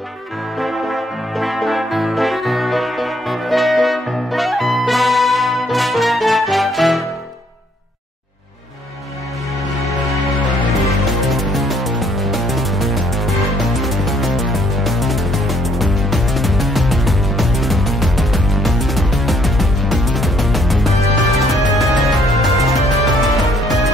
Bye.